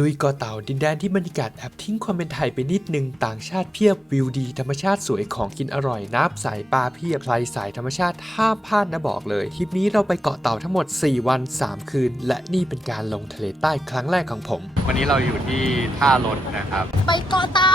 ลุยเกาะเต่าดินแดนที่บรรยากาศแอบทิ้งความเป็นไทยไปนิดนึงต่างชาติเพียบวิวดี ธรรมชาติสวยของกินอร่อยน้ำใสปลาเพียบใครสายธรรมชาติห้ามพลาดนะบอกเลยทริปนี้เราไปเกาะเต่าทั้งหมด 4 วัน 3 คืน และนี่เป็นการลงทะเลใต้ครั้งแรกของผม วันนี้เราอยู่ที่ท่ารถนะครับ ไปเกาะเต่า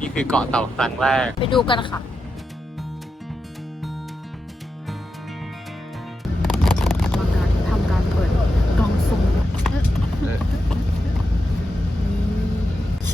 นี่คือเกาะเต่าครั้งแรก ไปดูกันค่ะ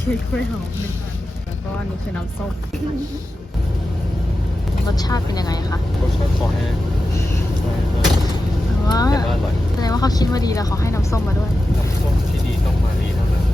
ชีสกล้วยหอมหนึ่งอันแล้วก็อันนี้คือน้ำส้ม รสชาติเป็นยังไงคะ รสชาติคอแห้งว้าแต่ก็ออแสดงว่าเขาคิดมาดีแล้วเขาให้น้ำส้มมาด้วย น้ำส้มที่ดีต้องมาดีเท่านั้น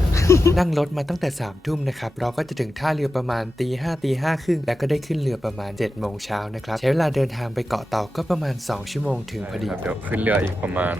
นั่งรถมาตั้งแต่3ามทุ่มนะครับ เราก็จะถึงท่าเรือประมาณตีห้าตีห้าครึ่ง แล้วก็ได้ขึ้นเรือประมาณ7จ็ดโมงเช้านะครับ ใช้เวลาเดินทางไปเกาะเต่าก็ประมาณ 2 ชั่วโมงถึงพอดี เดี๋ยวขึ้นเรืออีกประมาณ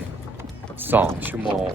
2 ชั่วโมง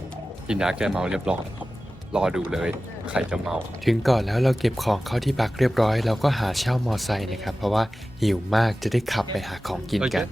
กินยาแก้เมาเรียบร้อยร อดูเลยใครจะเมา ถึงก่อนแล้วเราเก็บของเข้าที่พักเรียบร้อย เราก็หาเช่ามอไซค์นะครับ เพราะว่าหิวมากจะได้ขับไปหาของกินกัน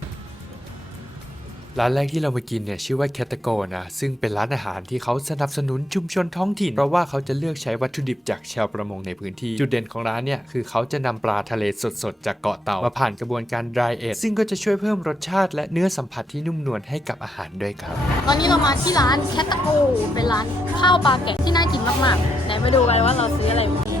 ร้านแรกที่เรามากินเนี่ยชื่อว่าแคตโกนะ ซึ่งเป็นร้านอาหารที่เขาสนับสนุนชุมชนท้องถิ่น เพราะว่าเขาจะเลือกใช้วัตถุดิบจากชาวประมงในพื้นที่ จุดเด่นของร้านเนี่ยคือเขาจะนำปลาทะเลสดๆ จากเกาะเต่ามาผ่านกระบวนการ dry age ซึ่งก็จะช่วยเพิ่มรสชาติและเนื้อสัมผัสที่นุ่มนวลให้กับอาหารด้วยครับ ตอนนี้เรามาที่ร้านแคตาโกเป็นร้านข้าวปลาแกะที่น่ากินมากๆไหนมาดูกันว่าเราซื้ออะไรมา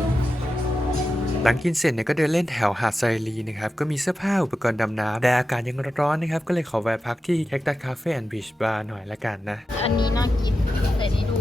หลังกินเสร็จเนี่ยก็เดินเล่นแถวหาดไซรีนะครับ ก็มีเสื้อผ้าอุปกรณ์ดำน้ำแต่อากาศยังร้อนๆนะครับ ก็เลยขอแวะพักที่ Cactus Cafe and Beach Bar หน่อยละกันนะ อันนี้น่ากินแต่นี่ดู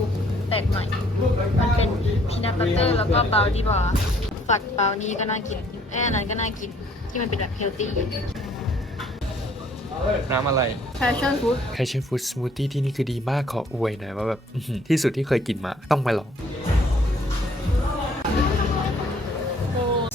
แปลกใหม่ มันเป็นพีนัทบัตเตอร์แล้วก็บราวนี่บาร์ฝัดบราวนี่ก็น่ากินแอนนั้นก็น่ากินที่มันเป็นแบบเฮลตี้น้ำอะไรแฟชั่นฟู้ดไคเชนฟู้ดสมูทตี้ที่นี่คือดีมากขออวยหน่อยว่าแบบอื้อหือที่สุดที่เคยกินมาต้องมาลอง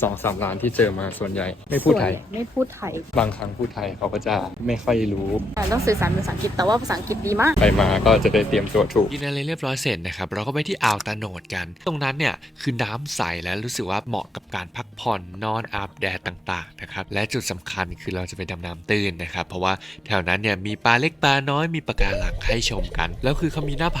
สองสามร้านที่เจอมาส่วนใหญ่ ไม่พูดไทยไม่พูดไทยบางครั้งพูดไทยเขาก็จะไม่ค่อยรู้แต่ต้องสื่อสารเป็นภาษาอังกฤษแต่ว่าภาษาอังกฤษดีมาก ไปมาก็จะได้เตรียมตัวถูก กินอะไรเรียบร้อยเสร็จนะครับเราก็ไปที่อ่าวตาโหนดกัน ตรงนั้นเนี่ยคือน้ำใสและรู้สึกว่าเหมาะกับการพักผ่อนนอนอาบแดดต่างๆนะครับและจุดสำคัญคือเราจะไปดำน้ำตื้นนะครับ เพราะว่าแถวนั้นเนี่ยมีปลาเล็กปลาน้อยมีปะการังให้ชมกัน แล้วคือเขามีหน้าผ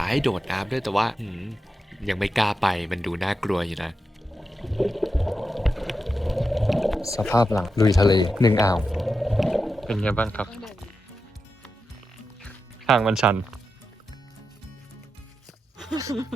าให้โดดน้ำด้วยแต่ว่าหืมยังไม่กล้าไปมันดูน่ากลัวอยู่นะ สภาพหลังลุยทะเลหนึ่งอ่าว เป็นไงบ้างครับ ทางมันชัน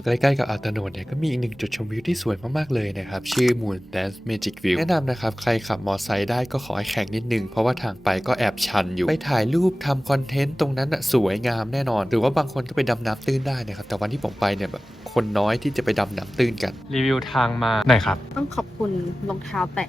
ใกล้ๆกับอ่าวตาโนดเนี่ยก็มีอีกหนึ่งจุดชมวิวที่สวยมากๆเลยนะครับ ชื่อ Moon Dance Magic View แนะนำนะครับ ใครขับมอไซค์ได้ก็ขอให้แข่งนิดนึง เพราะว่าทางไปก็แอบชันอยู่ ไปถ่ายรูปทำคอนเทนต์ตรงนั้นอะสวยงามแน่นอน หรือว่าบางคนก็ไปดำน้ำตื้นได้นะครับ แต่วันที่ผมไปเนี่ยแบบคนน้อยที่จะไปดำน้ำตื้นกัน รีวิวทางมาหน่อยครับ ต้องขอบคุณรองเท้าแตะ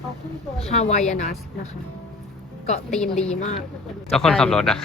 ฮาวายานัสนะคะ เกาะตีนดีมาก แล้วคนขับรถอะ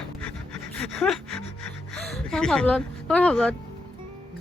คนขับรถคนขับรถ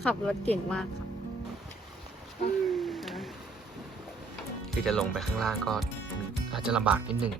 ขับรถเก่งมากค่ะที่จะลงไปข้างล่างก็อาจจะลำบากนิดนึง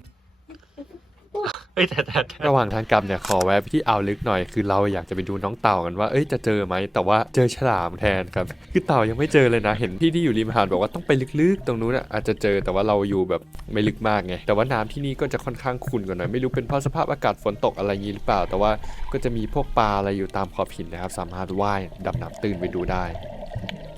เอ้ยแต่แต่ระหว่างทางกลับเนี่ยขอแวะไปที่อ่าวลึกหน่อยคือเราอยากจะไปดูน้องเต่ากันว่าเอ้ยจะเจอไหมแต่ว่าเจอฉลามแทนครับคือเต่ายังไม่เจอเลยนะ เห็นพี่ที่อยู่ริมหาดบอกว่าต้องไปลึกๆ ตรงนู้นอะอาจจะเจอแต่ว่าเราอยู่แบบไม่ลึกมากไงแต่ว่าน้ำที่นี่ก็จะค่อนข้างขุ่นกว่าหน่อยไม่รู้เป็นเพราะสภาพอากาศฝนตกอะไรอย่างนี้หรือเปล่า แต่ว่าก็จะมีพวกปลาอะไรอยู่ตามขอบหินนะครับ สามารถว่ายดำน้ำตื้นไปดูได้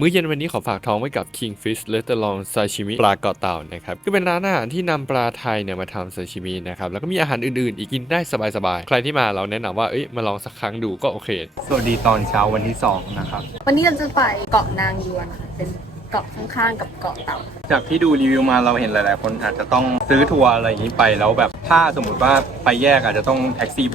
มื้อเย็นวันนี้ขอฝากท้องไว้กับ Kingfish r e s t a u r a n t ซาชิมิปลาเกาะเต่านะครับก็เป็นร้านอาหารที่นำปลาไทยเนี่ยมาทำซาชิมินะครับแล้วก็มีอาหารอื่นๆ อีกกินได้สบายๆ ใครที่มาเราแนะนำว่าเอ้ยมาลองสักครั้งดูก็โอเค สวัสดีตอนเช้าวันที่ 2 นะครับ วันนี้เราจะไปเกาะนางยวนนะคะเป็นเกาะข้างๆกับเกาะเต่า จากที่ดูรีวิวมาเราเห็นหลายๆ คนอาจจะต้องซื้อทัวร์อะไรอย่างนี้ไปแล้วแบบถ้าสมมติว่าไปแยกอาจจะต้องแท็กซี่โ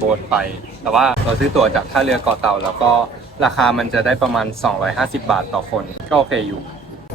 บ๊ทไป แต่ว่าเราซื้อตั๋วจากท่าเรือเกาะเต่าแล้วก็ ราคามันจะได้ประมาณ 250 บาทต่อคน ก็โอเคอยู่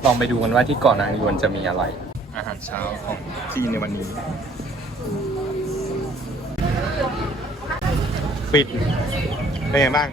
ลองไปดูกันว่าที่เกาะนางยวนจะมีอะไร อาหารเช้าของจีนในวันนี้ ปิด เป็นไงบ้าง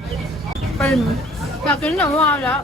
เป็นอยากกินหนังวานแล้ว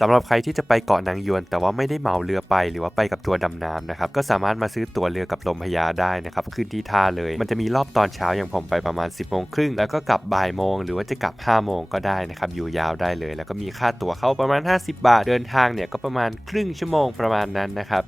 สำหรับใครที่จะไปเกาะนางยวน แต่ว่าไม่ได้เหมาเรือไปหรือว่าไปกับทัวร์ดำน้ำนะครับก็สามารถมาซื้อตั๋วเรือกับลมพยาได้นะครับขึ้นที่ท่าเลย มันจะมีรอบตอนเช้าอย่างผมไปประมาณ 10บโมงครึ่งแล้วก็กลับบ่ายโมงหรือว่าจะกลับ5้าโมงก็ได้นะครับอยู่ยาวได้เลย แล้วก็มีค่าตั๋วเข้าประมาณ 50 บาท เดินทางเนี่ยก็ประมาณครึ่งชั่วโมงประมาณนั้นนะครับ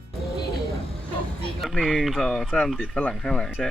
หนึ่งสองสามติดฝรั่งข้างหลังแช่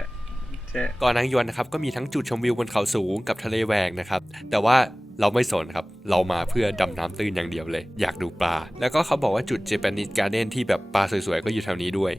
แช่เกาะนางยวนนะครับก็มีทั้งจุดชมวิวบนเขาสูงกับทะเลแหวกนะครับแต่ว่า เราไม่สนครับ เรามาเพื่อดำน้ำตื้นอย่างเดียวเลย อยากดูปลา แล้วก็เขาบอกว่าจุดเจแปนิสการ์เดนที่แบบปลาสวยๆ ก็อยู่แถวนี้ด้วย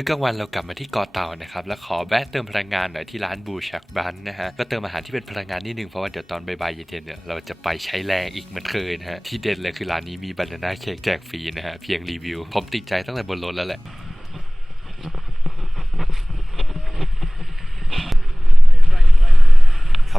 มื้อกลางวันเรากลับมาที่เกาะเต่านะครับแล้วขอแวะเติมพลังงานหน่อยที่ร้านบูชักบันนะฮะก็เติมอาหารที่เป็นพลังงานนิดนึงเพราะว่าเดี๋ยวตอนบ่ายๆเย็นๆเนี่ยเราจะไปใช้แรงอีกเหมือนเคยนะฮะที่เด่นเลยคือร้านนี้มีบานาน่าเค้กแจกฟรีนะฮะเพียงรีวิวผมติดใจตั้งแต่บนรถแล้วแหละ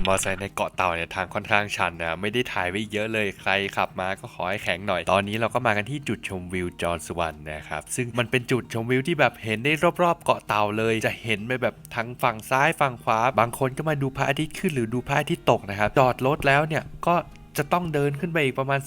บมอเตอร์ไซค์ในเกาะเต่าเนี่ยทางค่อนข้างชันนะไม่ได้ถ่ายไว้เยอะเลยใครขับมาก็ขอให้แข็งหน่อยตอนนี้เราก็มากันที่จุดชมวิวจอร์สวรรค์นะครับซึ่งมันเป็นจุดชมวิวที่แบบเห็นได้รอบๆ เกาะเต่าเลย จะเห็นไปแบบทั้งฝั่งซ้ายฝั่งขวา บางคนก็มาดูพระอาทิตย์ขึ้นหรือดูพระอาทิตย์ตกนะครับจอดรถแล้วเนี่ยก็ จะต้องเดินขึ้นไปอีกประมาณ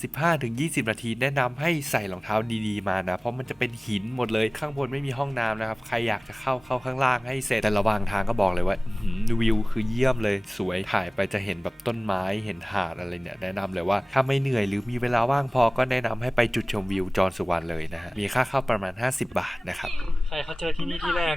15-20 นาที แนะนำให้ใส่รองเท้าดีๆมานะ เพราะมันจะเป็นหินหมดเลยข้างบนไม่มีห้องน้ำนะครับ ใครอยากจะเข้าเข้าข้างล่างให้เสร็จแต่ระหว่างทางก็บอกเลยว่าอื้อหือวิวคือเยี่ยมเลยสวยถ่ายไปจะเห็นแบบต้นไม้เห็นหาดอะไรเนี่ยแนะนำเลยว่าถ้าไม่เหนื่อยหรือมีเวลาว่างพอก็แนะนำให้ไปจุดชมวิวจอร์นสุวรรณเลยนะฮะมีค่าเข้าประมาณ 50 บาทนะครับใครเขาเจอที่นี่ที่แรก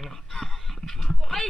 เฮ้ย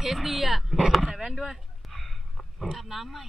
เทสดีอะ ใส่แว่นด้วยอาบน้ำใหม่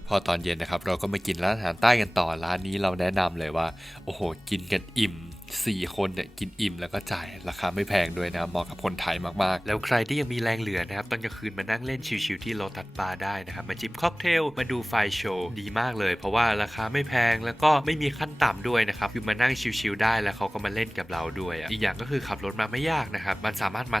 พอตอนเย็นนะครับ เราก็มากินร้านอาหารใต้กันต่อร้านนี้เราแนะนำเลยว่า โอ้โห กินกันอิ่ม 4 คนเนี่ยกินอิ่มแล้วก็จ่ายราคาไม่แพงด้วยนะเหมาะกับคนไทยมากๆ แล้วใครที่ยังมีแรงเหลือนะครับตอนกลางคืนมานั่งเล่นชิลๆที่โลตัสบาร์ได้นะครับมาจิบค็อกเทลมาดูไฟโชว์ดีมากเลย เพราะว่าราคาไม่แพงแล้วก็ไม่มีขั้นต่ำด้วยนะครับคือมานั่งชิลๆได้แล้วเขาก็มาเล่นกับเราด้วยอีกอย่างก็คือขับรถมาไม่ยากนะครับมันสามารถมา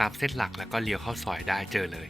ตามเส้นหลักแล้วก็เลี้ยวเข้าซอยได้เจอเลย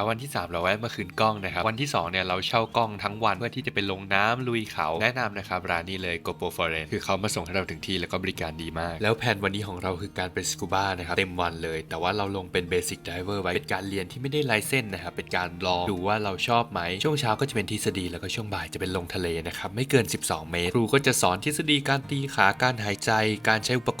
้าวันที่ 3 เราแวะมาคืนกล้องนะครับ วันที่ 2 เนี่ยเราเช่ากล้องทั้งวันเพื่อที่จะไปลงน้ำลุยเขา แนะนำนะครับร้านนี้เลย GoPro Foreign คือเขามาส่งให้เราถึงที่แล้วก็บริการดีมาก แล้วแผนวันนี้ของเราคือการเป็นสกูบ้านะครับเต็มวันเลย แต่ว่าเราลงเป็นเบสิ c ไดเวอร์ไว้เป็นการเรียนที่ไม่ได้ไลเซนส์นะครับเป็นการลองดูว่าเราชอบไหมช่วงเช้าก็จะเป็นทฤษฎีแล้วก็ช่วงบ่ายจะเป็นลงทะเลนะครับไม่เกิน 12 เมตรครูก็จะสอนทฤษฎีการตีขาการหายใจ การใช้อุปก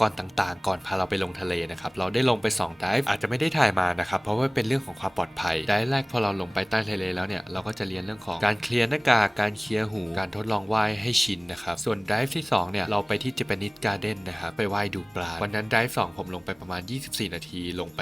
รณ์ต่างๆ ก่อนพาเราไปลงทะเลนะครับเราได้ลงไป2ไดฟ์อาจจะไม่ได้ถ่ายมานะครับเพราะว่าเป็นเรื่องของความปลอดภัยไดฟ์แรกพอเราลงไปใต้ทะเลแล้วเนี่ยเราก็จะเรียนเรื่องของการเคลียร์หน้ากากการเคลียร์หู การทดลองว่ายให้ชินนะครับส่วนไดฟ์ที่สองเนี่ยเราไปที่ Japanese Garden นะครับไปว่ายดูปลาวันนั้นไดฟ์สองผมลงไปประมาณ 24 นาที ลงไป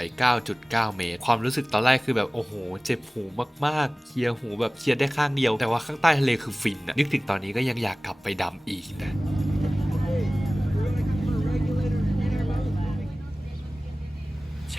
9.9 เมตร ความรู้สึกตอนแรกคือแบบโอ้โห เจ็บหูมากๆเคลียร์หูแบบเคลียร์ได้ข้างเดียว แต่ว่าข้างใต้ทะเลคือฟินอะนึกถึงตอนนี้ก็ยังอยากกลับไปดำอีกนะ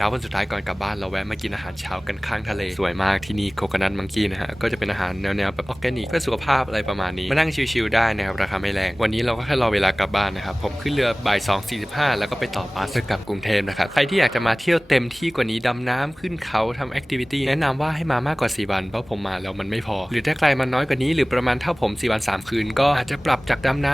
ช้าวันสุดท้ายก่อนกลับบ้านเราแวะมากินอาหารเช้ากันข้างทะเล สวยมากที่นี่โค c o นัทมังกี้นะฮะ ก็จะเป็นอาหารแนวๆแบบออร์แกนิกเพื่อสุขภาพอะไรประมาณนี้ มานั่งชิลๆได้นะครับ ราคาไม่แรง วันนี้เราก็แค่รอเวลากลับบ้านนะครับ ผมขึ้นเรือบ่าย2 45 แล้วก็ไปต่อบัสกลับกรุงเทพนะครับ ใครที่อยากจะมาเที่ยวเต็มที่กว่านี้ดำน้ำขึ้นเขาทำแอคทิวิตี้แนะนำว่าให้มามากกว่า4วันเพราะผมมาแล้วมันไม่พอ หรือถ้าใครมาน้อยกว่านี้หรือประมาณเท่าผม4วัน3คืน ก็อาจจะปรับจากดำน้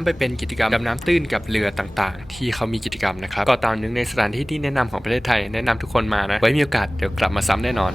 ำไปเป็นกิจกรรมดำน้ำตื้นกับเรือต่างๆ ที่เขามีกิจกรรมนะครับก็ตาวหนึ่งในสถานที่ที่แนะนำของประเทศไทยแนะนำทุกคนมานะ ไว้มีโอกาสเดี๋ยวกลับมาซ้ำแน่นอน